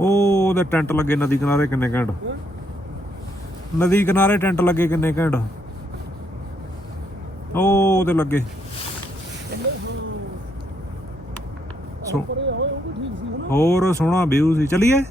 ਉਹ ਉਹਦੇ ਟੈਂਟ ਲੱਗੇ ਨਦੀ ਕਿਨਾਰੇ ਕਿੰਨੇ ਘੰਟ? ਨਦੀ ਕਿਨਾਰੇ ਟੈਂਟ ਲੱਗੇ ਕਿੰਨੇ ਘੰਟ? ਉਹ ਉਹਦੇ ਲੱਗੇ। ਸੋ ਹੋਰ ਸੋਹਣਾ ਵਿਊ ਸੀ। ਚਲੀਏ?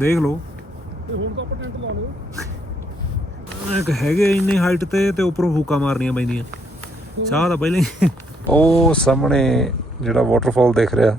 ਦੇਖ ਲਓ। ਹੁਣ ਤਾਂ ਆਪਾਂ ਟੈਂਟ ਲਾ ਲਓ ਇੱਕ ਹੈਗੇ ਇੰਨੀ ਹਾਈਟ ਤੇ ਤੇ ਉੱਪਰੋਂ ਫੂਕਾ ਮਾਰਨੀਆਂ ਪੈਂਦੀਆਂ। ਚਾਹ ਤਾਂ ਪਹਿਲਾਂ ਉਹ ਸਾਹਮਣੇ ਜਿਹੜਾ ਵਾਟਰਫਾਲ ਦੇਖ ਰਿਹਾ।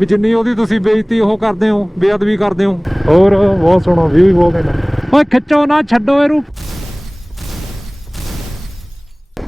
ਵੀ ਜਿੰਨੀ ਉਹਦੀ ਤੁਸੀਂ ਬੇਇੱਜ਼ਤੀ ਉਹ ਕਰਦੇ ਹੋ, ਬੇਅਦਬੀ ਕਰਦੇ ਹੋ। ਹੋਰ ਬਹੁਤ ਸੋਹਣਾ ਵਿਊ ਵੀ ਬਹੁਤ ਹੈ ਓਏ, ਖਿੱਚੋ ਨਾ, ਛੱਡੋ ਇਹਨੂੰ।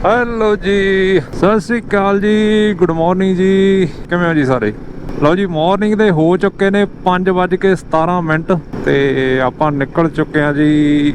ਹੈਲੋ ਜੀ, ਸਤਿ ਸ੍ਰੀ ਅਕਾਲ ਜੀ ਗੁੱਡ ਮਾਰਨਿੰਗ ਜੀ। ਕਿਵੇਂ ਹੋ ਜੀ ਸਾਰੇ? ਲਓ ਜੀ ਮਾਰਨਿੰਗ ਦੇ ਹੋ ਚੁੱਕੇ ਨੇ 5:17 ਮਿੰਟ ਤੇ ਆਪਾਂ ਨਿਕਲ ਚੁੱਕੇ ਆ ਜੀ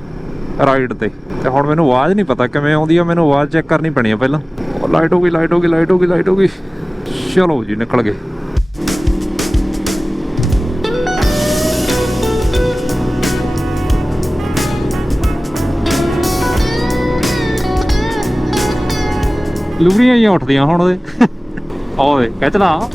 ਰਾਈਡ ਤੇ। ਤੇ ਹੁਣ ਮੈਨੂੰ ਆਵਾਜ਼ ਨਹੀਂ ਪਤਾ ਕਿਵੇਂ ਆਉਂਦੀ ਆ, ਮੈਨੂੰ ਆਵਾਜ਼ ਚੈੱਕ ਕਰਨੀ ਪੈਣੀ ਆ ਪਹਿਲਾਂ। ਲਾਈਟ ਹੋ ਗਈ ਲਾਈਟ ਹੋ ਗਈ ਲਾਈਟ ਹੋ ਗਈ ਲਾਈਟ ਹੋ ਗਈ। ਚਲੋ ਜੀ, ਨਿਕਲ ਗਏ। ਲੁਗਰੀਆਂ ਹੀ ਉੱਠਦੀਆਂ ਹੁਣ ਉਹਦੇ। ਓਏ ਕਹਿਚਲਾ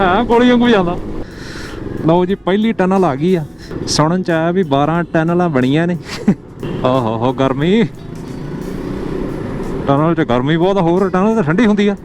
ਹਾਂ, ਗੋਲੀ ਵਾਂਗੂ ਜਾਂਦਾ। ਲਓ ਜੀ, ਪਹਿਲੀ ਟਨਲ ਆ ਗਈ ਆ। ਸੁਣਨ ਚ ਆਇਆ ਵੀ 12 ਟਨਲਾਂ ਬਣੀਆਂ ਨੇ। ਓਹੋ ਹੋ ਗਰਮੀ। ਟਨਲ ਚ ਗਰਮੀ ਬਹੁਤ ਹੋਰ ਟਨਲ ਤਾਂ ਠੰਡੀ ਹੁੰਦੀ ਆ।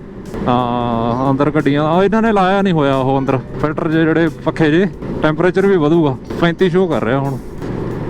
ਹਾਂ, ਅੰਦਰ ਗੱਡੀਆਂ ਆ ਇਹਨਾਂ ਨੇ ਲਾਇਆ ਨਹੀਂ ਹੋਇਆ ਉਹ ਅੰਦਰ। ਫਿਲਟਰ ਜਿਹੜੇ ਪੱਖੇ ਜੇ, ਟੈਂਪਰੇਚਰ ਵੀ ਵਧੂਗਾ। 35 ਸ਼ੋ ਕਰ ਰਿਹਾ ਹੁਣ।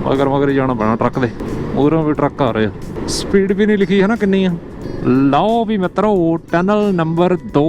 ਮਗਰ ਮਗਰ ਜਾਣਾ ਪੈਣਾ ਟਰੱਕ ਦੇ। ਉਧਰੋਂ ਵੀ ਟਰੱਕ ਆ ਰਿਹਾ ਸਪੀਡ ਵੀ ਨਹੀਂ ਲਿਖੀ ਹੈ ਨਾ ਕਿੰਨੀ ਆ। ਲਓ ਵੀ ਮਿੱਤਰੋ ਟਨਲ ਨੰਬਰ 2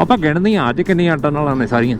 ਆਪਾਂ ਗਿਣਦੇ ਆ ਅੱਜ ਕਿੰਨੀਆਂ ਟਨਲਾਂ ਨੇ ਸਾਰੀਆਂ।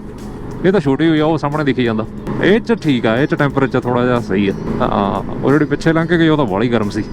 ਇਹ ਤਾਂ ਛੋਟੀ ਹੋਈ ਆ, ਉਹ ਸਾਹਮਣੇ ਦਿਖੀ ਜਾਂਦਾ। ਇਹ ਚ ਠੀਕ ਆ, ਇਹ ਚ ਟੈਂਪਰੇਚਰ ਥੋੜਾ ਜਿਹਾ ਸਹੀ ਆ। ਹਾਂ ਉਹ ਜਿਹੜੀ ਪਿੱਛੇ ਲੰਘ ਕੇ ਗਈ, ਉਹ ਤਾਂ ਬਾਹਲੀ ਗਰਮ ਸੀ।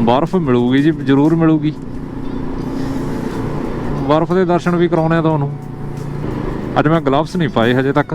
ਬਰਫ਼ ਮਿਲੂਗੀ ਜੀ, ਜ਼ਰੂਰ ਮਿਲੂਗੀ। ਬਰਫ਼ ਦੇ ਦਰਸ਼ਨ ਵੀ ਕਰਾਉਣੇ ਆ ਤੁਹਾਨੂੰ। ਅੱਜ ਮੈਂ ਗਲਵਸ ਨਹੀਂ ਪਾਏ ਹਜੇ ਤੱਕ।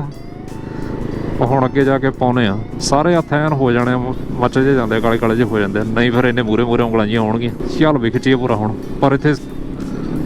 ਉਹ ਹੁਣ ਅੱਗੇ ਜਾ ਕੇ ਪਾਉਨੇ ਆ ਸਾਰੇ ਹੱਥ ਐਨ ਹੋ ਜਾਣੇ ਆ, ਮੱਚ ਜੇ ਜਾਂਦੇ ਕਾਲੇ ਕਾਲੇ ਜੇ ਹੋ ਜਾਂਦੇ ਨਹੀਂ ਫਿਰ ਇੰਨੇ ਮੂਰੇ ਮੂਰੇ ਉਂਗਲਾਂ ਜੀਆਂ ਹੋਣਗੀਆਂ। ਚੱਲ ਵੀ ਖਿੱਚੀਏ ਪੂਰਾ ਹੁਣ। ਪਰ ਇੱਥੇ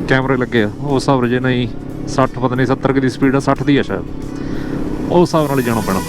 ਕੈਮਰੇ ਲੱਗੇ ਆ। ਉਸ ਹਿਸਾਬ ਜੇ ਨਹੀਂ 60 ਪਤਾ ਨਹੀਂ 70 ਦੀ ਸਪੀਡ ਆ 60 ਦੀ ਆ ਸ਼ਾਇਦ। ਉਸ ਹਿਸਾਬ ਨਾਲ ਹੀ ਜਾਣਾ ਪੈਣਾ।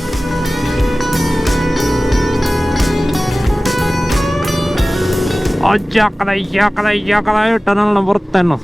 ਆ ਚੱਕਦਾ ਚੱਕਦਾ ਚੱਕਦਾ ਟਨਲ ਨੰਬਰ 3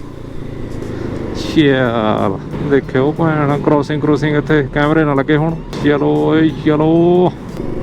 ਚਲ ਦੇਖਿਓ ਭੈਣ ਕ੍ਰੋਸਿੰਗ ਕ੍ਰੋਸਿੰਗ ਇੱਥੇ ਕੈਮਰੇ ਨਾ ਲੱਗੇ ਹੁਣ। ਚਲੋ ਓਏ, ਚਲੋ।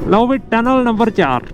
ਲਓ ਵੀ ਟਨਲ ਨੰਬਰ 4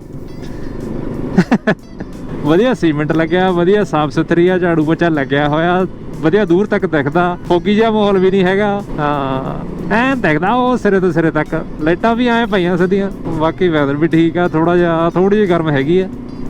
ਵਧੀਆ ਸੀਮੈਂਟ ਲੱਗਿਆ, ਵਧੀਆ ਸਾਫ਼ ਸੁਥਰੀ ਆ, ਝਾੜੂ ਪੋਚਾ ਲੱਗਿਆ ਹੋਇਆ। ਵਧੀਆ ਦੂਰ ਤੱਕ ਦਿਖਦਾ, ਫੋਗੀ ਜਿਹਾ ਮਾਹੌਲ ਵੀ ਨਹੀਂ ਹੈਗਾ। ਹਾਂ, ਐਂ ਦਿਖਦਾ ਉਹ ਸਿਰੇ ਤੋਂ ਸਿਰੇ ਤੱਕ। ਲਾਈਟਾਂ ਵੀ ਐ ਪਈਆਂ ਸਿੱਧੀਆਂ। ਬਾਕੀ ਵੈਦਰ ਵੀ ਠੀਕ ਆ ਥੋੜਾ ਜਿਹਾ ਥੋੜੀ ਜਿਹੀ ਗਰਮ ਹੈਗੀ ਆ,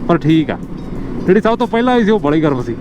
ਪਰ ਠੀਕ ਆ। ਜਿਹੜੀ ਸਭ ਤੋਂ ਪਹਿਲਾਂ ਆਈ ਸੀ, ਉਹ ਬੜੀ ਗਰਮ ਸੀ।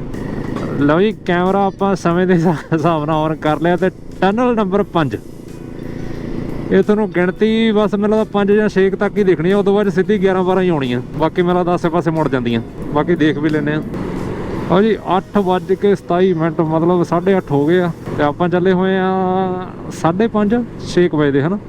ਲਓ ਜੀ, ਕੈਮਰਾ ਆਪਾਂ ਸਮੇਂ ਦੇ ਹਿਸਾਬ ਨਾਲ ਔਨ ਕਰ ਲਿਆ ਤੇ ਟਨਲ ਨੰਬਰ 5 ਇਹ ਤੁਹਾਨੂੰ ਗਿਣਤੀ ਬਸ ਮੈਨੂੰ ਲੱਗਦਾ 5 ਜਾਂ 6 ਤੱਕ ਹੀ ਦਿਖਣੀ ਆ, ਉਦੋਂ ਬਾਅਦ ਸਿੱਧੀ 11 12 ਹੀ ਆਉਣੀ ਆ। ਬਾਕੀ ਮੈਨੂੰ ਲੱਗਦਾ ਆਸੇ-ਪਾਸੇ ਮੁੜ ਜਾਂਦੀਆਂ। ਬਾਕੀ ਦੇਖ ਵੀ ਲੈਨੇ ਆ। ਹਾਂ ਜੀ 8 ਵੱਜ ਕੇ 27 ਮਿੰਟ, ਮਤਲਬ 8:30 ਹੋ ਗਏ ਆ। ਤੇ ਆਪਾਂ ਚੱਲੇ ਹੋਏ ਆ 5:30 6 ਵਜੇ ਦੇ, ਹਨਾ?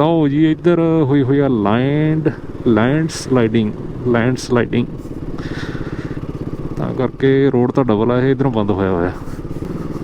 ਲਓ ਜੀ, ਇੱਧਰ ਹੋਈ ਹੋਈ ਆ land land sliding land sliding ਕਰਕੇ ਰੋਡ ਤਾਂ ਡਬਲ ਆ ਇਹ ਇਧਰੋਂ ਬੰਦ ਹੋਇਆ ਹੋਇਆ।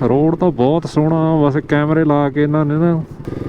ਰੋਡ ਤਾਂ ਬਹੁਤ ਸੋਹਣਾ, ਬਸ ਕੈਮਰੇ ਲਾ ਕੇ ਇਹਨਾਂ ਨੇ ਨਾ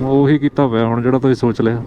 ਉਹੀ ਕੀਤਾ ਹੋਇਆ ਹੁਣ ਜਿਹੜਾ ਤੁਸੀਂ ਸੋਚ ਲਿਆ।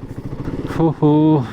ਹੋ ਹੋ,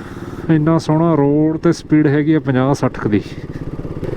ਇੰਨਾ ਸੋਹਣਾ ਰੋਡ ਤੇ ਸਪੀਡ ਹੈਗੀ ਆ 50 60 ਦੀ।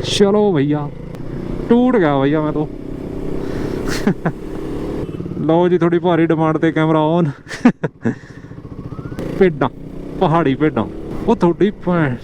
ਚਲੋ ਭਈਆ, ਟੂਟ ਗਿਆ ਭਈਆ ਮੈਂ ਤਾਂ। ਲਓ ਜੀ ਥੋੜੀ ਭਾਰੀ ਡਿਮਾਂਡ ਤੇ ਕੈਮਰਾ ਔਨ ਭੇਡਾਂ, ਪਹਾੜੀ ਭੇਡਾਂ। ਉਹ ਤੁਹਾਡੀ ਭੈਣ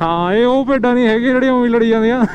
ਹਾਂ, ਇਹ ਉਹ ਭੇਡਾਂ ਨਹੀਂ ਹੈਗੀ ਜਿਹੜੀਆਂ ਉਵੇਂ ਲੜੀ ਜਾਂਦੀਆਂ।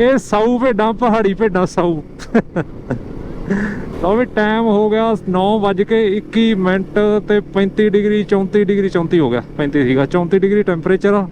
ਇਹ ਸਾਊ ਭੇਡਾਂ, ਪਹਾੜੀ ਭੇਡਾਂ ਸਾਊ। ਲਓ ਵੀ ਟਾਈਮ ਹੋ ਗਿਆ 9 ਵੱਜ ਕੇ 21 ਮਿੰਟ ਤੇ 35 ਡਿਗਰੀ 34 ਡਿਗਰੀ 34 ਹੋ ਗਿਆ। 35 ਸੀਗਾ 34 ਡਿਗਰੀ ਟੈਂਪਰੇਚਰ ਆ।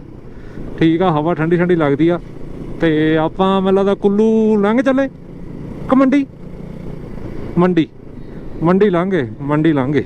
ਠੀਕ ਆ, ਹਵਾ ਠੰਡੀ ਠੰਡੀ ਲੱਗਦੀ ਆ। ਤੇ ਆਪਾਂ ਮੈਨੂੰ ਲੱਗਦਾ ਕੁੱਲੂ ਲੰਘ ਚੱਲੇ ਕਿ ਮੰਡੀ? ਮੰਡੀ। ਮੰਡੀ ਲੰਘੇ ਮੰਡੀ ਲੰਘੇ।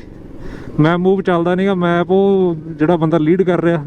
ਮੈਂ ਮੂਵ ਚੱਲਦਾ ਨਹੀਂਗਾ ਮੈਪ ਉਹ ਜਿਹੜਾ ਬੰਦਾ ਲੀਡ ਕਰ ਰਿਹਾ।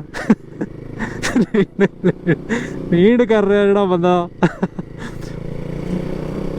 ਲੀਡ ਕਰ ਰਿਹਾ ਜਿਹੜਾ ਬੰਦਾ।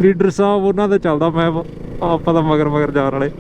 ਲੀਡਰ ਸਾਹਿਬ, ਉਹਨਾਂ ਦਾ ਚੱਲਦਾ ਮੈਂ ਆਪਾਂ ਤਾਂ ਮਗਰ ਮਗਰ ਜਾਣ ਵਾਲੇ।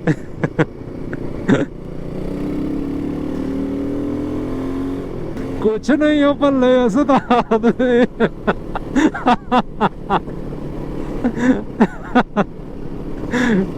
ਕੁਛ ਨਹੀਂ ਉਹ ਪੱਲੇ ਉਸਤਾਦ ਦੇ।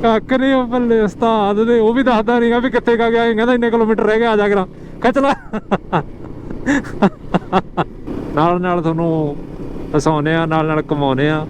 ਕੱਖ ਨਹੀਂ ਉਹ ਪੱਲੇ ਉਸਤਾਦ ਦੇ। ਉਹ ਵੀ ਦੱਸਦਾ ਨਹੀਂਗਾ ਵੀ ਕਿੱਥੇ ਕਾ ਗਿਆ, ਇਹ ਕਹਿੰਦਾ ਇੰਨੇ ਕਿਲੋਮੀਟਰ ਰਹਿ ਗਿਆ, ਆ ਜਾ ਕਰਾਂ। ਖਿੱਚ ਲਾ। ਨਾਲ ਨਾਲ ਤੁਹਾਨੂੰ ਹਸਾਉਂਦੇ ਆ, ਨਾਲ ਨਾਲ ਕਮਾਉਂਦੇ ਆ।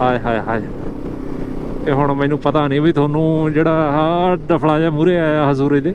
ਹਾਏ ਹਾਏ ਹਾਏ। ਇਹ ਹੁਣ ਮੈਨੂੰ ਪਤਾ ਨਹੀਂ ਵੀ ਤੁਹਾਨੂੰ ਜਿਹੜਾ ਆਹ ਡਫਲਾ ਜਿਹਾ ਮੂਰੇ ਆਇਆ ਹਜ਼ੂਰੇ ਦੇ,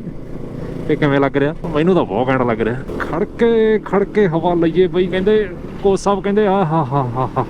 ਇਹ ਕਿਵੇਂ ਲੱਗ ਰਿਹਾ? ਮੈਨੂੰ ਤਾਂ ਬਹੁਤ ਘੈਂਟ ਲੱਗ ਰਿਹਾ। ਖੜਕੇ ਖੜਕੇ ਹਵਾ ਲਈਏ ਬਈ, ਕਹਿੰਦੇ, ਕੋਚ ਸਾਹਿਬ ਕਹਿੰਦੇ ਆ ਹਾ ਹਾ ਹਾ ਹਾ।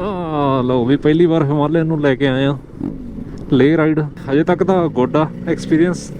ਆ ਵੀ ਪਹਿਲੀ ਵਾਰ ਹਿਮਾਲਿਆ ਨੂੰ ਲੈ ਕੇ ਆਏ ਆ। ਲੇ ਰਾਈਡ। ਹਜੇ ਤੱਕ ਤਾਂ ਗੁੱਡ ਆ ਐਕਸਪੀਰੀਅੰਸ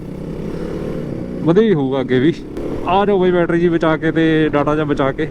ਵਧੀਆ ਹੀ ਹੋਊਗਾ ਅੱਗੇ ਵੀ। ਆ ਜਾਓ ਬਈ ਬੈਟਰੀ ਜੀ ਬਚਾ ਕੇ ਤੇ ਡਾਟਾ ਜਾਂ ਬਚਾ ਕੇ।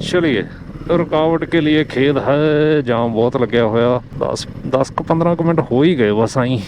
ਚਲਿਏ, ਰੁਕਾਵਟ ਕੇ ਲਈ ਖੇਦ ਹੈ, ਜਾਮ ਬਹੁਤ ਲੱਗਿਆ ਹੋਇਆ। 10 10 ਕੁ 15 ਕੁ ਮਿੰਟ ਹੋ ਹੀ ਗਏ ਬਸ ਆਈ।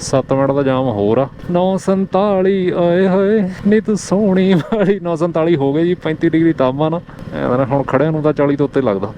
7 ਮਿੰਟ ਦਾ ਜਾਮ ਹੋਰ ਆ। 947 ਆਏ ਹੋਏ ਨਹੀਂ ਤੂੰ ਸੋਹਣੀ ਵਾਲੀ 947 ਹੋ ਗਏ ਜੀ 35 ਡਿਗਰੀ ਤਾਪਮਾਨ। ਆ ਹੁਣ ਖੜਿਆ ਨੂੰ ਤਾਂ 40 ਤੋਂ ਉੱਤੇ ਲੱਗਦਾ।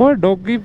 ਓਏ ਡੋਗੀ,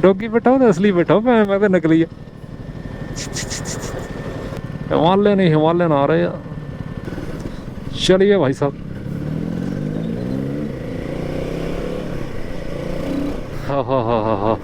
ਡੌਗੀ ਬੈਠਾ ਉਹਦਾ ਅਸਲੀ ਬੈਠਾ ਮੈਂ ਮੈਂ ਤਾਂ ਨਕਲੀ ਆ। ਹਿਮਾਲਯਨ ਨਹੀਂ ਹਿਮਾਲਯਨ ਆ ਰਹੇ ਆ ਚਲਿਏ ਭਾਈ ਸਾਹਿਬ ਹਾ ਹਾ ਹਾ ਹਾ ਹਾ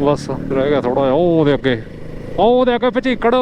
ਬਸ ਰਹਿ ਗਿਆ ਥੋੜਾ ਜਿਹਾ ਉਹ ਉਹਦੇ ਅੱਗੇ ਉਹ ਉਹਦੇ ਅੱਗੇ ਭਚੀਕੜ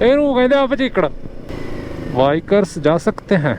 ਇਹਨੂੰ ਕਹਿੰਦੇ ਆ ਭਚੀਕੜ ਬਾਈਕਰਸ ਜਾ ਸਕਤੇ ਹੈ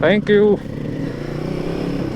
ਥੈਂਕ ਯੂ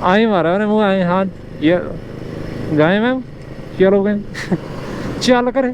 ਆਏ ਮਾਰਾ ਨੇ ਮੂੰਹ ਆਏ ਹਾਂ ਇਹ ਗਏ ਮੈਂ ਚਲੋਗੇ ਚੱਲ ਕਰੇ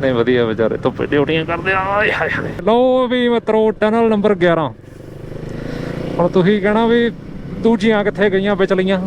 ਨਹੀਂ ਵਧੀਆ ਵਿਚਾਰੇ ਧੁੱਪੇ ਡਿਊਟੀਆਂ ਕਰਦੇ ਆ ਆਏ ਹਾਏ ਹਾਏ। ਲੋ ਵੀ ਮਿੱਤਰੋ ਟਨਲ ਨੰਬਰ 11 ਹੁਣ ਤੁਸੀਂ ਕਹਿਣਾ ਵੀ ਦੂਜੀਆਂ ਕਿੱਥੇ ਗਈਆਂ ਵਿਚਲੀਆਂ?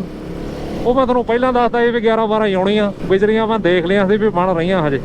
ਉਹ ਮੈਂ ਤੁਹਾਨੂੰ ਪਹਿਲਾਂ ਦੱਸਦਾ ਇਹ ਵੀ 11 12 ਹੀ ਆਉਣੀਆਂ। ਵਿਚਲੀਆਂ ਮੈਂ ਦੇਖ ਲਿਆ ਸੀ ਵੀ ਬਣ ਰਹੀਆਂ ਹਜੇ।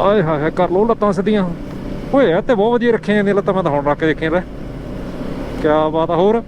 ਆਏ ਹਾਏ ਕਰ ਲੋ ਲੱਤਾਂ ਸਿੱਧੀਆਂ। ਓਏ ਇਹ ਤੇ ਬਹੁਤ ਵਧੀਆ ਰੱਖੀਆਂ ਜਾਂਦੀਆਂ ਲੱਤਾਂ ਮੈਂ ਤਾਂ ਹੁਣ ਰੱਖ ਕੇ ਦੇਖੀਆਂ ਲੈ। ਕੀ ਬਾਤ ਆ ਹੋਰ?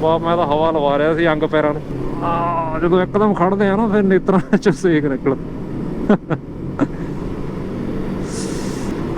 ਵਾਹ ਮੈਂ ਤਾਂ ਹਵਾ ਲਵਾ ਰਿਹਾ ਸੀ ਅੰਗ ਪੈਰਾਂ ਨੂੰ। ਆ ਜਦੋਂ ਇੱਕਦਮ ਖੜਦੇ ਆ ਨਾ ਫਿਰ ਨੇਤਰਾਂ ਚ ਸੇਕ ਨਿਕਲ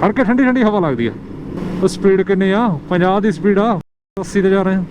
ਖੜ ਕੇ ਠੰਡੀ ਠੰਡੀ ਹਵਾ ਲੱਗਦੀ ਆ। ਉਹ ਸਪੀਡ ਕਿੰਨੀ ਆ? 50 ਦੀ ਸਪੀਡ ਆ। 80 ਤੇ ਜਾ ਰਹੇ ਆ।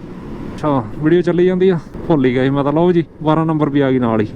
ਅੱਛਾ ਵੀਡੀਓ ਚੱਲੀ ਜਾਂਦੀ ਆ। ਭੁੱਲ ਹੀ ਗਏ, ਮੈਂ ਤਾਂ ਲਓ ਜੀ 12 ਨੰਬਰ ਵੀ ਆ ਗਈ ਨਾਲ ਹੀ।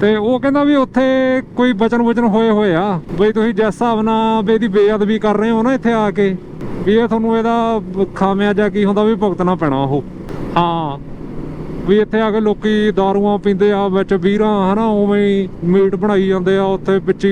ਤੇ ਉਹ ਕਹਿੰਦਾ ਵੀ ਉੱਥੇ ਕੋਈ ਬਚਨ ਵਚਨ ਹੋਏ ਹੋਏ ਆ। ਬਈ ਤੁਸੀਂ ਜਿਸ ਹਿਸਾਬ ਨਾਲ ਵੀ ਬੇਅਦਬੀ ਕਰ ਰਹੇ ਹੋ ਨਾ ਇੱਥੇ ਆ ਕੇ, ਵੀ ਇਹ ਤੁਹਾਨੂੰ ਇਹਦਾ ਖਾਮਿਆ ਖਾਮਿਆਜਾ ਕੀ ਹੁੰਦਾ ਵੀ ਭੁਗਤਣਾ ਪੈਣਾ ਉਹ। ਹਾਂ, ਵੀ ਇੱਥੇ ਆ ਕੇ ਲੋਕੀ ਦਾਰੂਆਂ ਪੀਂਦੇ ਆ, ਵਿੱਚ ਵੀਰਾਂ ਹਨਾ, ਉਵੇਂ ਮੀਟ ਬਣਾਈ ਜਾਂਦੇ ਆ, ਉੱਥੇ ਵਿੱਚ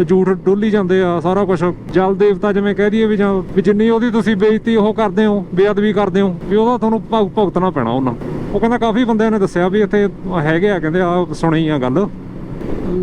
ਝੂਠ ਡੋਲੀ ਜਾਂਦੇ ਆ, ਸਾਰਾ ਕੁਝ ਜਲ ਦੇਵਤਾ ਜਿਵੇਂ ਕਹਿ ਦਈਏ ਵੀ ਜਾਂ ਵੀ ਜਿੰਨੀ ਉਹਦੀ ਤੁਸੀਂ ਬੇਇੱਜ਼ਤੀ ਉਹ ਕਰਦੇ ਹੋ, ਬੇਅਦਬੀ ਕਰਦੇ ਹੋ, ਵੀ ਉਹਦਾ ਤੁਹਾਨੂੰ ਭਗ ਭੁਗਤਣਾ ਪੈਣਾ ਉਹਨਾਂ ਉਹ ਕਹਿੰਦਾ ਕਾਫੀ ਬੰਦਿਆਂ ਨੇ ਦੱਸਿਆ ਵੀ ਇੱਥੇ ਹੈਗੇ ਆ, ਕਹਿੰਦੇ ਆ ਸੁਣੀ ਆ ਗੱਲ।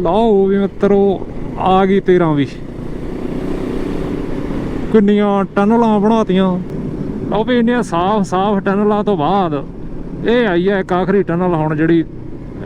ਲਓ ਵੀ ਮਿੱਤਰੋ, ਆ ਗਈ 13 ਵੀ ਕਿੰਨੀਆਂ ਟਨਲਾਂ ਬਣਾਤੀਆਂ। ਲਓ ਵੀ ਇੰਨੀਆਂ ਸਾਫ਼ ਸਾਫ਼ ਟਨਲਾਂ ਤੋਂ ਬਾਅਦ ਇਹ ਆਈ ਹੈ ਇੱਕ ਆਖਰੀ ਟਨਲ ਹੁਣ ਜਿਹੜੀ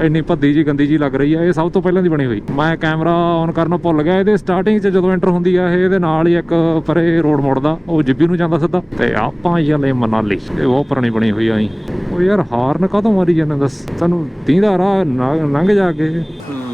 ਇੰਨੀ ਭੱਦੀ ਜੀ, ਗੰਦੀ ਜੀ ਲੱਗ ਰਹੀ ਹੈ ਇਹ ਸਭ ਤੋਂ ਪਹਿਲਾਂ ਦੀ ਬਣੀ ਹੋਈ। ਮੈਂ ਕੈਮਰਾ ਔਨ ਕਰਨਾ ਭੁੱਲ ਗਿਆ, ਇਹਦੇ ਸਟਾਰਟਿੰਗ 'ਚ ਜਦੋਂ ਐਂਟਰ ਹੁੰਦੀ ਆ, ਇਹ ਇਹਦੇ ਨਾਲ ਹੀ ਇੱਕ ਪਰੇ ਰੋਡ ਮੁੜਦਾ, ਉਹ ਜਿੱਬੀ ਨੂੰ ਜਾਂਦਾ ਸਿੱਧਾ। ਤੇ ਆਪਾਂ ਚੱਲੇ ਮਨਾਲੀ, ਇਹ ਉਹ ਪੁਰਾਣੀ ਬਣੀ ਹੋਈ ਆਈ ਉਹ ਯਾਰ ਹਾਰਨ ਕਾਹਤੋਂ ਮਾਰੀ ਜਾਂਦੇ ਦੱਸ। ਤੈਨੂੰ ਦੀਂਦਾ ਰਾਹ ਲੰਘ- ਲੰਘ ਜਾ ਕੇ।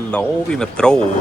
ਲਓ ਵੀ ਮਿੱਤਰੋ,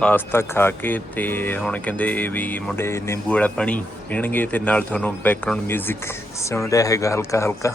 ਪਾਸਤਾ ਖਾ ਕੇ ਤੇ ਹੁਣ ਕਹਿੰਦੇ ਇਹ ਵੀ ਮੁੰਡੇ ਨਿੰਬੂ ਵਾਲਾ ਪਾਣੀ ਪੀਣਗੇ ਤੇ ਨਾਲ ਤੁਹਾਨੂੰ ਬੈਕਗ੍ਰਾਉਂਡ 뮤직 ਸੁਣ ਰਿਹਾ ਹੈਗਾ ਹਲਕਾ ਹਲਕਾ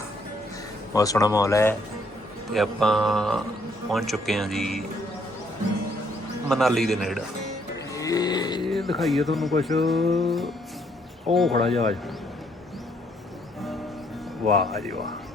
ਬਹੁਤ ਸੋਹਣਾ ਮਾਹੌਲ ਹੈ। ਤੇ ਆਪਾਂ ਪਹੁੰਚ ਚੁੱਕੇ ਹਾਂ ਜੀ ਮਨਾਲੀ ਦੇ ਨੇੜੇ। ਇਹ ਦਿਖਾਈਏ ਤੁਹਾਨੂੰ ਕੁਛ। ਉਹ ਖੜਾ ਜਹਾਜ਼ ਵਾਹ ਜੀ ਵਾਹ।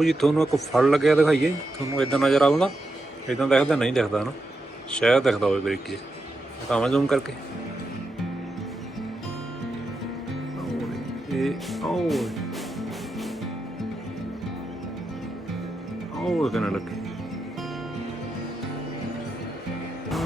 ਲਓ ਜੀ ਤੁਹਾਨੂੰ ਇੱਕ ਫਲ ਲੱਗਿਆ ਦਿਖਾਈਏ। ਤੁਹਾਨੂੰ ਇਦਾਂ ਨਜ਼ਰ ਆਉਂਦਾ? ਇਦਾਂ ਦਿਖਦਾ, ਨਹੀਂ ਦਿਖਦਾ ਨਾ। ਸ਼ਾਇਦ ਦਿਖਦਾ ਹੋਵੇ ਬਰੀਕੀ। ਤਾਂ ਜ਼ੂਮ ਕਰਕੇ। ਇਹ ਆਓ ਆਓ ਕਿਨਾਂ ਲੱਗੇ।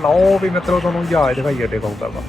ਲਓ ਵੀ ਮਿੱਤਰੋ, ਤੁਹਾਨੂੰ ਜਹਾਜ਼ ਦਿਖਾਈਏ ਟੇਕ ਆਊਟ ਕਰਦਾ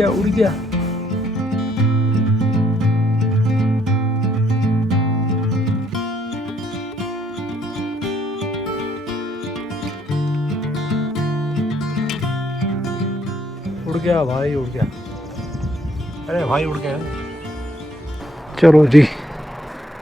ਉੜ ਗਿਆ ਉੜ ਗਿਆ उड़ गया भाई उड़ गया अरे भाई उड़ गया ਚਲੋ ਜੀ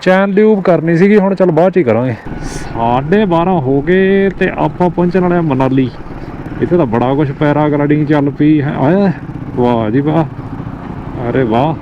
ਚੈਨ ਲਿਊਬ ਕਰਨੀ ਸੀਗੀ ਹੁਣ ਚਲ ਬਾਅਦ ਚ ਹੀ ਕਰਾਂਗੇ 12:30 ਹੋ ਗਏ ਤੇ ਆਪਾਂ ਪਹੁੰਚਣ ਵਾਲੇ ਆ ਮਨਾਲੀ ਇੱਥੇ ਤਾਂ ਬੜਾ ਕੁਝ ਪੈਰਾਗਲਾਈਡਿੰਗ ਚੱਲ ਪਈ ਹੈ ਆਏ ਵਾਹ ਜੀ ਵਾਹ ਅਰੇ ਵਾਹ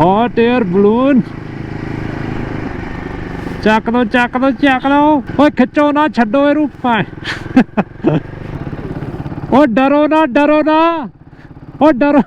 ਹੌਟ 에ਅਰ ਬਲੂਨ ਚੱਕ ਦੋ ਚੱਕ ਦੋ ਚੱਕ ਦੋ। ਓਏ, ਖਿੱਚੋ ਨਾ, ਛੱਡੋ ਇਹਨੂੰ ਪਾ ਓ, ਡਰੋ ਨਾ ਡਰੋ ਨਾ। ਓ, ਡਰੋ।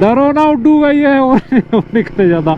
ਡਰੋ ਨਾ ਉੱਡੂਗਾ ਹੀ ਇਹ। ਉਹ ਉਹ ਨਹੀਂ ਕਿਤੇ ਜਾਂਦਾ।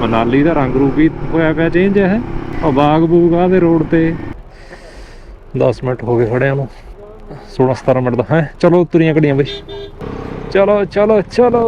ਮਨਾਲੀ ਦਾ ਰੰਗ ਰੂਪ ਵੀ ਹੋਇਆ ਪਿਆ ਚੇਂਜ ਹੈ। ਉਹ ਬਾਗ ਬੂਗ ਆ ਦੇ ਰੋਡ ਤੇ। 10 ਮਿੰਟ ਹੋ ਗਏ ਖੜਿਆਂ ਨੂੰ। 16 17 ਮਿੰਟ ਦਾ, ਹੈ? ਚਲੋ ਤੁਰੀਆਂ ਗੱਡੀਆਂ ਬਈ। ਚਲੋ ਚਲੋ ਚਲੋ।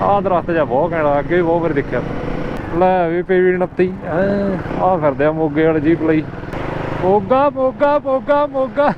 ਆਹ ਦਰਖਤ ਜਿਹਾ ਬਹੁਤ ਘੈਂਟ ਅੱਗੇ ਵੀ ਬਹੁਤ ਵਾਰੀ ਦੇਖਿਆ। ਲੈ ਵੀ ਪੀਵੀ 29 ਆ ਫਿਰਦੇ ਆ ਮੋਗੇ ਵਾਲੇ ਜੀਪ ਲਈ। ਮੋਗਾ ਮੋਗਾ ਮੋਗਾ ਮੋਗਾ।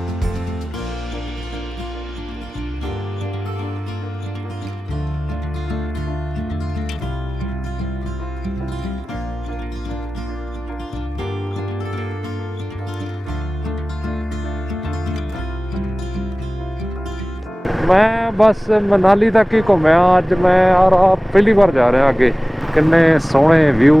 ਮੈਂ ਬਸ ਮਨਾਲੀ ਤੱਕ ਹੀ ਘੁੰਮਿਆ। ਅੱਜ ਮੈਂ ਯਾਰ ਆਹ ਪਹਿਲੀ ਵਾਰ ਜਾ ਰਿਹਾ ਅੱਗੇ। ਕਿੰਨੇ ਸੋਹਣੇ ਵਿਊ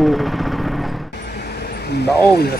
ਲਓ ਯਾਰ।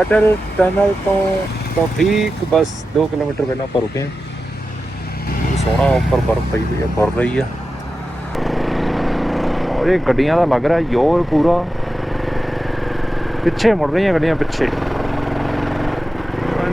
ਅਟਲ ਟਨਲ ਤੋਂ ਤੋਂ ਠੀਕ, ਬਸ 2 ਕਿਲੋਮੀਟਰ ਪਹਿਲਾਂ ਆਪਾਂ ਰੁਕੇ ਹਾਂ। ਸੋਹਣਾ ਉੱਪਰ ਬਰਫ਼ ਪਈ ਹੋਈ ਹੈ ਫੁਰ ਰਹੀ ਆ। ਔਰ ਇਹ ਗੱਡੀਆਂ ਦਾ ਲੱਗ ਰਿਹਾ ਯੋਰ ਪੂਰਾ। ਪਿੱਛੇ ਮੁੜ ਰਹੀਆਂ ਗੱਡੀਆਂ ਪਿੱਛੇ।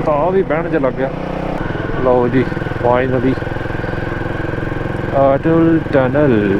ਤਾਂ ਵੀ ਬਹਿਣ 'ਚ ਲੱਗ ਗਿਆ। ਲਓ ਜੀ ਫਾਈਨਲੀ ਅਟਲ ਟਨਲ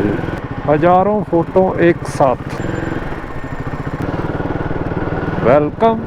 ਹਜ਼ਾरों ਫੋਟੋ ਇੱਕ ਸਾਥ। ਵੈਲਕਮ।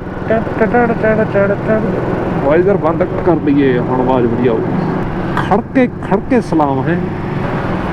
ਵਾਈਜ਼ਰ ਬੰਦ ਕਰ ਲਈਏ ਹੁਣ ਆਵਾਜ਼ ਵਧੀਆ ਆਊ ਖੜਕੇ ਖੜਕੇ ਸਲਾਮ ਹੈ।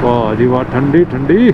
ਵਾਹ ਜੀ ਵਾਹ, ਠੰਡੀ ਠੰਡੀ।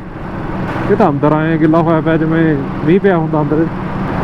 ਇਹ ਤਾਂ ਅੰਦਰ ਆਏ, ਗਿੱਲਾ ਹੋਇਆ ਪਿਆ ਜਿਵੇਂ ਮੀਂਹ ਪਿਆ ਹੁੰਦਾ ਅੰਦਰ।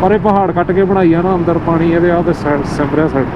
ਪਰ ਇਹ ਪਹਾੜ ਕੱਟ ਕੇ ਬਣਾਈ ਆ ਨਾ, ਅੰਦਰ ਪਾਣੀ ਇਹਦੇ ਆ ਤੇ ਸਿਮਰਿਆ ਸਾਈਡ।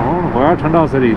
ਹੁਣ ਹੋਇਆ ਠੰਡਾ ਸਰੀਰ।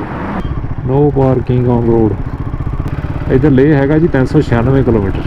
No parking on road. ਇਧਰ ਲੇ ਹੈਗਾ ਜੀ 396 ਕਿਲੋਮੀਟਰ।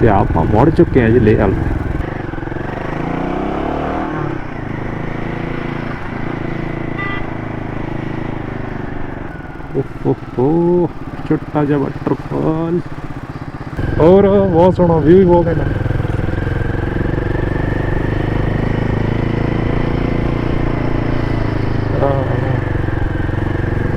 ਤੇ ਆਪਾਂ ਮੁੜ ਚੁੱਕੇ ਆ ਜੀ ਲੇ ਵੱਲ। ਓਹ ਛੋਟਾ ਜਿਹਾ ਵਾਟਰਫਾਲ ਔਰ ਬਹੁਤ ਸੋਹਣਾ ਵਿਊ ਵੀ ਬਹੁਤ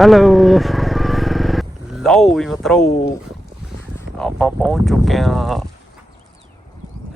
ਹੈਲੋ ਲਓ ਵੀ ਮਿੱਤਰੋ ਆਪਾਂ ਪਹੁੰਚ ਚੁੱਕੇ ਆ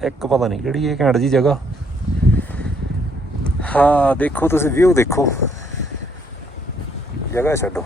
ਇੱਕ ਪਤਾ ਨਹੀਂ ਕਿਹੜੀ ਇਹ ਘੈਂਟ ਜੀ ਜਗ੍ਹਾ ਹਾਂ ਦੇਖੋ ਤੁਸੀਂ ਵਿਊ ਦੇਖੋ। ਜਗ੍ਹਾ ਛੱਡੋ।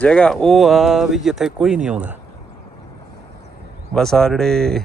ਜਗ੍ਹਾ ਉਹ ਆ ਵੀ ਜਿੱਥੇ ਕੋਈ ਨਹੀਂ ਆਉਂਦਾ। ਬਸ ਆ ਜਿਹੜੇ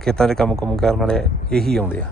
ਖੇਤਾਂ 'ਚ ਕੰਮ ਕੰਮ ਕਰਨ ਵਾਲੇ ਇਹੀ ਆਉਂਦੇ ਆ।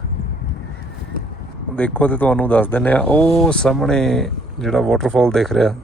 ਦੇਖੋ ਤੇ ਤੁਹਾਨੂੰ ਦੱਸ ਦਿੰਨੇ ਆ, ਉਹ ਸਾਹਮਣੇ ਜਿਹੜਾ ਵਾਟਰਫਾਲ ਦਿਖ ਰਿਹਾ।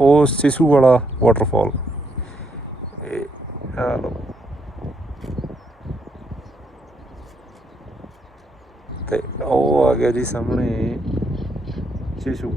ਉਹ ਸਿਸੂ ਵਾਲਾ ਵਾਟਰਫਾਲ ਇਹ ਆ ਲਓ। ਤੇ ਉਹ ਆ ਗਿਆ ਜੀ ਸਾਹਮਣੇ ਸਿਸੂ।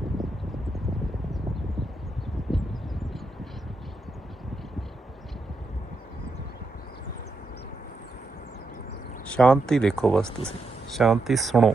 ਸ਼ਾਂਤੀ ਦੇਖੋ ਬਸ ਤੁਸੀਂ। ਸ਼ਾਂਤੀ ਸੁਣੋ।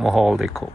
ਮਾਹੌਲ ਦੇਖੋ।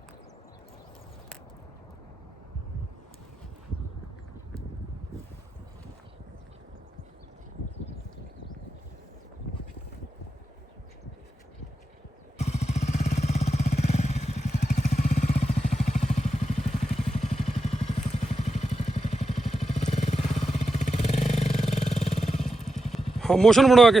ਮੋਸ਼ਨ ਬਣਾ ਕੇ।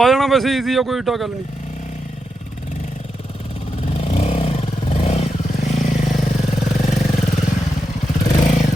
ਆ ਜਾਣਾ ਵੈਸੇ ਈਜ਼ੀ ਆ, ਕੋਈ ਏਡਾ ਗੱਲ ਨਹੀਂ।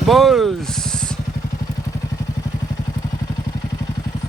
ਬਸ।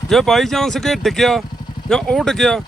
ਜੇ ਬਾਈ ਚਾਂਸ ਕਿ ਡਿੱਗਿਆ ਜਾਂ ਉਹ ਡਿੱਗਿਆ,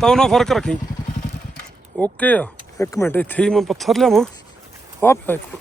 ਤਾਂ ਉਹਨਾਂ ਫ਼ਰਕ ਰੱਖੀ। ਓਕੇ ਆ। ਇੱਕ ਮਿੰਟ, ਇੱਥੇ ਹੀ ਮੈਂ ਪੱਥਰ ਲਿਆਵਾਂ। ਆ ਪਿਆ ਇੱਕ।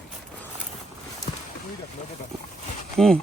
ਹੂੰ।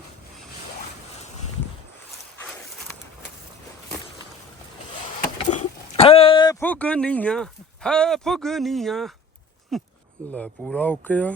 ਫੁਗਨੀਆਂ ਹੈ ਫੁਗਨੀਆਂ। ਲੈ ਪੂਰਾ ਓਕੇ ਆ।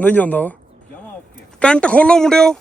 ਨਹੀਂ ਜਾਂਦਾ। ਟੈਂਟ ਖੋਲੋ ਮੁੰਡਿਓ।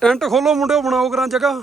ਟੈਂਟ ਖੋਲੋ ਮੁੰਡਿਓ ਬਣਾਓ ਕਰਾਂ ਜਗ੍ਹਾ।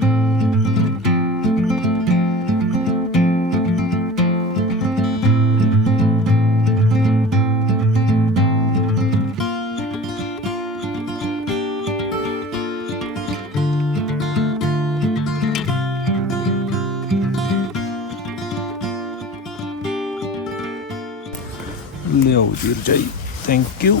ਲਿਆਓ ਜੀ ਰਜਾਈ thank you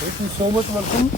thank you so much welcome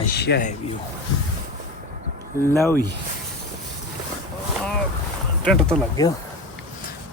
ਅੱਛਾ ਹੈ ਵੀ ਲਓ ਜੀ। ਟੈਂਟ ਤਾਂ ਲੱਗ ਗਿਆ।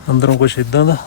ਅੰਦਰੋਂ ਕੁਛ ਇਦਾਂ ਦਾ।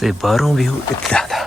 ਤੇ ਬਾਹਰੋਂ ਵੀ ਇਦਾਂ ਦਾ।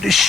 ਡਿਸ਼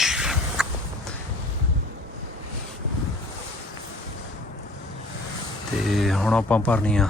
ਤੇ ਹੁਣ ਆਪਾਂ ਭਰਨੀ ਆ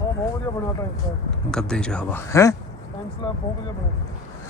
ਬਹੁਤ ਵਧੀਆ ਟਾਈਮ ਗੱਦੇ ਚ ਹਵਾ ਹੈ? ਟਾਈਮ ਸਲੈਬ ਬਹੁਤ ਵਧੀਆ ਬਣਿਆ।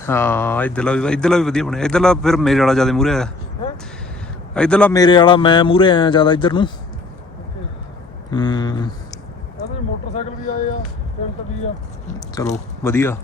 ਹਾਂ ਇਧਰਲਾ ਵੀ ਇਧਰਲਾ ਵੀ ਵਧੀਆ ਬਣਿਆ। ਇਧਰਲਾ ਫਿਰ ਮੇਰੇ ਵਾਲਾ ਜ਼ਿਆਦਾ ਮੂਰੇ ਆਇਆ। ਹੈ? ਇਧਰਲਾ ਮੇਰੇ ਵਾਲਾ ਮੈਂ ਮੂਰੇ ਆਇਆ ਜ਼ਿਆਦਾ ਇਧਰ ਨੂੰ। ਹੂੰ। ਇਹਦੇ ਮੋਟਰਸਾਈਕਲ ਵੀ ਆਏ ਆ ਟੈਂਟ ਵੀ ਆ। ਚਲੋ ਵਧੀਆ।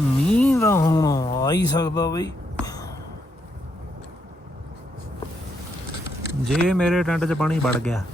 ਮੀਂਹ ਦਾ ਹੁਣ ਆ ਹੀ ਸਕਦਾ ਬਈ। ਜੇ ਮੇਰੇ ਟੈਂਟ 'ਚ ਪਾਣੀ ਵੜ ਗਿਆ।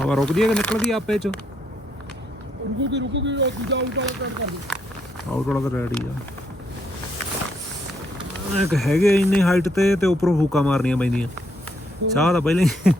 ਹਵਾ ਰੁਕਦੀ ਹੈ ਕਿ ਨਿਕਲਦੀ ਆ ਆਪੇ 'ਚ? ਰੁਕੂਗੀ ਰੁਕੂਗੀ ਉਹ ਦੂਜਾ ਉਲਟਾ ਵਾਲਾ ਟੈਂਟ ਕਰ ਦੇ। ਆਊਟ ਵਾਲਾ ਤਾਂ ਰੈਡੀ ਆ। ਇੱਕ ਹੈਗੇ ਇੰਨੀ ਹਾਈਟ ਤੇ ਤੇ ਉੱਪਰੋਂ ਫੂਕਾ ਮਾਰਨੀਆਂ ਪੈਂਦੀਆਂ। ਚਾਹ ਤਾਂ ਪਹਿਲਾਂ ਹੀ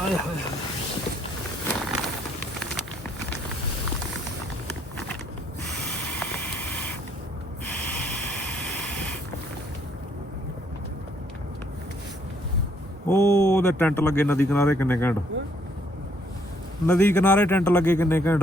ਆਏ ਹਾਏ ਉਹ ਉਹਦੇ ਟੈਂਟ ਲੱਗੇ ਨਦੀ ਕਿਨਾਰੇ ਕਿੰਨੇ ਘੰਟ? ਨਦੀ ਕਿਨਾਰੇ ਟੈਂਟ ਲੱਗੇ ਕਿੰਨੇ ਘੰਟ?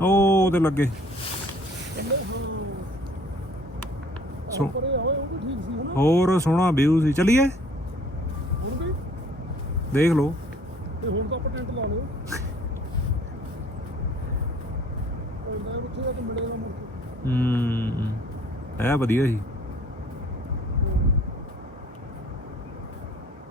ਉਹ ਉਹਦੇ ਲੱਗੇ। ਸੋ ਹੋਰ ਸੋਹਣਾ ਵਿਊ ਸੀ। ਚਲੀਏ? ਦੇਖ ਲਓ। ਤੇ ਹੁਣ ਤਾਂ ਲਾ ਲਿਓ ਹੂੰ। ਇਹ ਵਧੀਆ ਸੀ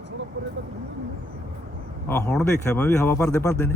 ਥੋੜਾ ਪਰੇ ਤੱਕ ਨਹੀਂ ਨਹੀਂ। ਆ ਹੁਣ ਦੇਖਿਆ ਮੈਂ ਵੀ ਹਵਾ ਭਰਦੇ ਭਰਦੇ ਨੇ।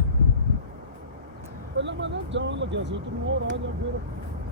ਪਹਿਲਾਂ ਮੈਂ ਨਾ ਜਾਣ ਲੱਗਿਆ ਸੀ ਉੱਧਰ ਨੂੰ ਉਹ ਰਾਹ ਜਾਂ ਫਿਰ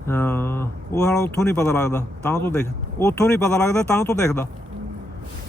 ਹਾਂ ਉਹ ਹਾਲਾ ਉੱਥੋਂ ਨਹੀਂ ਪਤਾ ਲੱਗਦਾ ਤਾਂ ਤੋਂ ਦੇਖ। ਉੱਥੋਂ ਨਹੀਂ ਪਤਾ ਲੱਗਦਾ ਤਾਂ ਤੋਂ ਦਿਖਦਾ।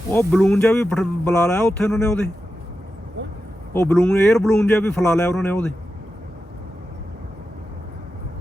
ਉਹ ਬਲੂਨ ਜਿਹਾ ਵੀ ਬੁਲਾ ਲਿਆ ਉੱਥੇ ਉਹਨਾਂ ਨੇ ਉਹਦੇ। ਉਹ ਬਲੂਨ 에ਅਰ ਬਲੂਨ ਜਿਹਾ ਵੀ ਫਲਾ ਲਿਆ ਉਹਨਾਂ ਨੇ ਉਹਦੇ।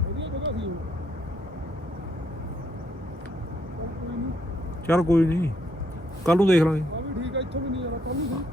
ਵਧੀਆ ਜਗ੍ਹਾ ਸੀ ਉਹ। ਪਰ ਕੋਈ ਨਹੀਂ। ਚਲ ਕੋਈ ਨਹੀਂ ਕੱਲ ਨੂੰ ਦੇਖ ਲਾਂਗੇ ਆ ਵੀ ਠੀਕ ਆ ਇੱਥੋਂ ਵੀ ਨਹੀਂ ਜਾਣਾ ਕੱਲ ਨੂੰ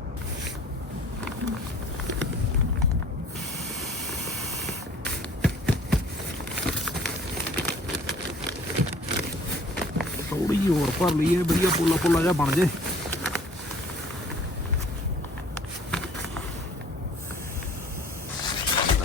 ਸਹੀ ਥੋੜੀ ਹੋਰ ਭਰ ਲਈਏ, ਵਧੀਆ ਪੋਲਾ ਪੋਲਾ ਜਿਹਾ ਬਣ ਜੇ।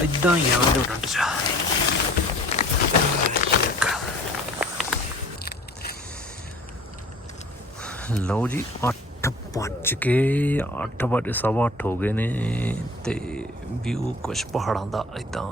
ਇਦਾਂ ਹੀ ਆ ਉਹਦੇ ਟੱਟ ਚ। ਲਓ ਜੀ 8 ਵੱਜ ਕੇ 8 ਵਜੇ, ਸਵਾ 8 ਹੋ ਗਏ ਨੇ ਤੇ ਵਿਊ ਕੁਛ ਪਹਾੜਾਂ ਦਾ ਇਦਾਂ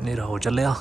ਹਨੇਰਾ ਹੋ ਚੱਲਿਆ।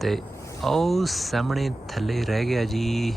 ਤੇ ਉਹ ਸਾਹਮਣੇ ਥੱਲੇ ਰਹਿ ਗਿਆ ਜੀ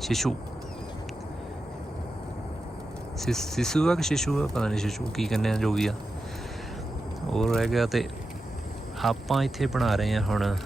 ਸ਼ਿਸ਼ੂ। ਸਿਸ, ਸਿਸੂ ਆ ਕਿ ਸ਼ਿਸ਼ੂ ਆ? ਪਤਾ ਨਹੀਂ ਸ਼ਿਸ਼ੂ ਕੀ ਕਹਿੰਦੇ ਆ, ਜੋ ਵੀ ਆ। ਉਹ ਰਹਿ ਗਿਆ ਤੇ ਆਪਾਂ ਇੱਥੇ ਬਣਾ ਰਹੇ ਆ ਹੁਣ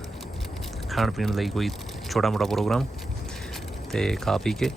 ਖਾਣ ਪੀਣ ਲਈ ਕੋਈ ਛੋਟਾ ਮੋਟਾ ਪ੍ਰੋਗਰਾਮ ਤੇ ਖਾ ਪੀ ਕੇ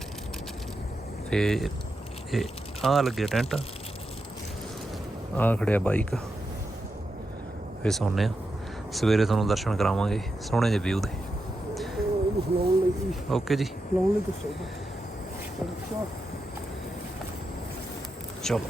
ਫਿਰ ਇਹ ਆ ਲੱਗੇ ਟੈਂਟ। ਆ ਖੜਿਆ ਬਾਈਕ। ਫਿਰ ਸੌਂਦੇ ਆ ਸਵੇਰੇ ਤੁਹਾਨੂੰ ਦਰਸ਼ਨ ਕਰਾਵਾਂਗੇ, ਸੋਹਣੇ ਜਿਹੇ ਵਿਊ ਦੇ। ਓਕੇ ਜੀ। ਲਾਉਣ ਲਈ ਦੱਸੋ। ਚਲੋ।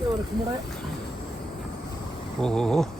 ਤੇ ਰੱਖ ਮੜਾ ਓਹ ਹੋ ਹੋ।